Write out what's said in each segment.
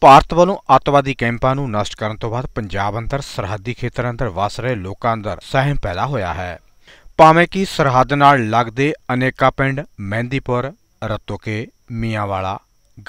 ਭਾਰਤ ਵੱਲੋਂ ਅੱਤਵਾਦੀ ਕੈਂਪਾਂ ਨੂੰ ਨਸ਼ਟ ਕਰਨ ਤੋਂ ਬਾਅਦ ਪੰਜਾਬ ਅੰਦਰ ਸਰਹੱਦੀ ਖੇਤਰ ਅੰਦਰ ਵਸ ਰਹੇ ਲੋਕਾਂ ਅੰਦਰ ਸਹਿਮ ਪੈਦਾ ਹੋਇਆ ਹੈ। ਭਾਵੇਂ ਕਿ ਸਰਹੱਦ ਨਾਲ ਲੱਗਦੇ ਅਨੇਕਾਂ ਪਿੰਡ ਮਹਿੰਦੀਪੁਰ, ਰਤੋਕੇ, ਮੀਆਂਵਾਲਾ,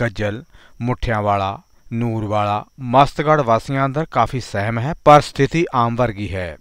ਗੱਜਲ, ਮੁੱਠਿਆਂਵਾਲਾ, ਨੂਰਵਾਲਾ, ਮਸਤਗੜ੍ਹ ਵਾਸੀਆਂ ਅੰਦਰ ਕਾਫੀ ਸਹਿਮ ਹੈ, ਪਰ ਸਥਿਤੀ ਆਮ ਵਰਗੀ ਹੈ।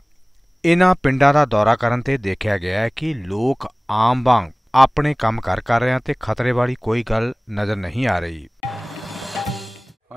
ਇਹਨਾਂ ਪਿੰਡਾਂ ਦਾ ਦੌਰਾ ਕਰਨ ਤੇ ਦੇਖਿਆ ਗਿਆ ਹੈ ਕਿ ਲੋਕ ਆਮ ਵਾਂਗ ਆਪਣੇ ਕੰਮ ਕਰ ਕਰ ਰਹੇ ਹਨ ਤੇ ਖਤਰੇ ਵਾਲੀ ਕੋਈ ਗੱਲ ਨਜ਼ਰ ਨਹੀਂ ਆ ਰਹੀ।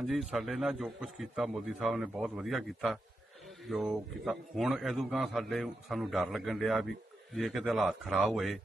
ਹਾਂਜੀ, ਸਾਡੇ ਨਾਲ ਜੋ ਕੁਝ ਕੀਤਾ, ਮੋਦੀ ਸਾਹਿਬ ਨੇ ਬਹੁਤ ਵਧੀਆ ਕੀਤਾ। ਜੋ ਕੀਤਾ, ਹੁਣ ਇਹਦੋਂ ਸਾਡੇ, ਸਾਨੂੰ ਡਰ ਲੱਗਣ ਡਿਆ ਵੀ ਜੇ ਕਿਤੇ ਹਾਲਾਤ ਖਰਾਬ ਹੋਏ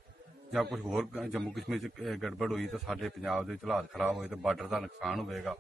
ਜਾਂ ਕੁਝ ਹੋਰ ਜੰਮੂ ਕਸ਼ਮੀਰ ਚ ਗੜਬੜ ਹੋਈ ਤਾਂ ਸਾਡੇ ਪੰਜਾਬ ਦੇ ਵਿੱਚ ਹਾਲਾਤ ਖਰਾਬ ਹੋਏ ਤਾਂ ਬਾਰਡਰ ਦਾ ਨੁਕਸਾਨ ਹੋਵੇਗਾ।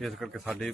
ਇਸ ਕਰਕੇ ਸਾਡੇ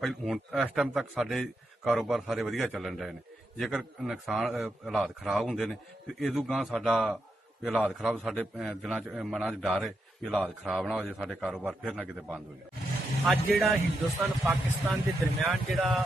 ਪਹਿਲ ਹੁਣ ਇਸ ਟਾਈਮ ਤੱਕ ਸਾਡੇ ਕਾਰੋਬਾਰ ਸਾਰੇ ਵਧੀਆ ਚੱਲਣ ਰਹੇ ਨੇ। ਜੇਕਰ ਨੁਕਸਾਨ ਹਾਲਾਤ ਖਰਾਬ ਹੁੰਦੇ ਨੇ, ਤੇ ਇਹਦੋਂ ਗਾਂ ਸਾਡਾ ਵੀ ਹਾਲਾਤ ਖਰਾਬ, ਸਾਡੇ ਦਿਨਾਂ ਚ ਮਨਾਂ 'ਚ ਡਰ ਹੈ ਵੀ ਹਾਲਾਤ ਖਰਾਬ ਨਾ ਹੋ ਜਾਏ, ਸਾਡੇ ਕਾਰੋਬਾਰ ਫਿਰ ਨਾ ਕਿਤੇ ਬੰਦ ਹੋ ਜਾਵੇ ਅੱਜ ਜਿਹੜਾ ਹਿੰਦੁਸਤਾਨ, ਪਾਕਿਸਤਾਨ ਦੇ ਦਰਮਿਆਨ ਜਿਹੜਾ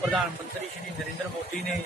ਪ੍ਰਧਾਨ ਮੰਤਰੀ ਸ਼੍ਰੀ ਨਰਿੰਦਰ ਮੋਦੀ ਨੇ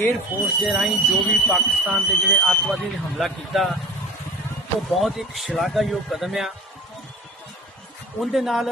에ਅਰ ਫੋਰਸ ਦੇ ਰਾਹੀਂ ਜੋ ਵੀ ਪਾਕਿਸਤਾਨ ਦੇ ਜਿਹੜੇ ਅੱਤਵਾਦੀ ਨੇ ਹਮਲਾ ਕੀਤਾ, ਉਹ ਬਹੁਤ ਇੱਕ ਸ਼ਲਾਘਾਯੋਗ ਕਦਮ ਆ। ਉਹਦੇ ਨਾਲ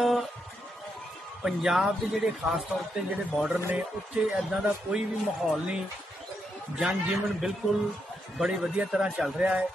ਪੰਜਾਬ ਦੇ ਜਿਹੜੇ ਖਾਸ ਤੌਰ ਤੇ ਜਿਹੜੇ ਬਾਰਡਰ ਨੇ, ਉੱਥੇ ਐਦਾਂ ਦਾ ਕੋਈ ਵੀ ਮਾਹੌਲ ਨਹੀਂ। ਜਨ ਜੀਵਨ ਬਿਲਕੁਲ ਬੜੀ ਵਧੀਆ ਤਰ੍ਹਾਂ ਚੱਲ ਰਿਹਾ ਹੈ।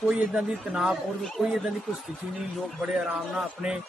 ਕੋਈ ਇਦਾਂ ਦੀ ਤਣਾਅਪੂਰਨ ਕੋਈ ਇਦਾਂ ਦੀ ਕੋਈ ਸਥਿਤੀ ਨਹੀਂ, ਲੋਕ ਬੜੇ ਆਰਾਮ ਨਾਲ ਆਪਣੇ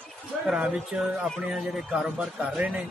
ਘਰਾਂ ਵਿੱਚ ਆਪਣੇ ਜਿਹੜੇ ਕਾਰੋਬਾਰ ਕਰ ਰਹੇ ਨੇ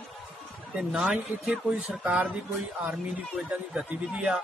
ਤੇ ਨਾ ਹੀ ਇੱਥੇ ਕੋਈ ਸਰਕਾਰ ਦੀ ਕੋਈ, ਆਰਮੀ ਦੀ ਕੋਈ ਇਦਾਂ ਦੀ ਗਤੀਵਿਧੀ ਆ,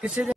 ਕਿਸੇ ਦੇ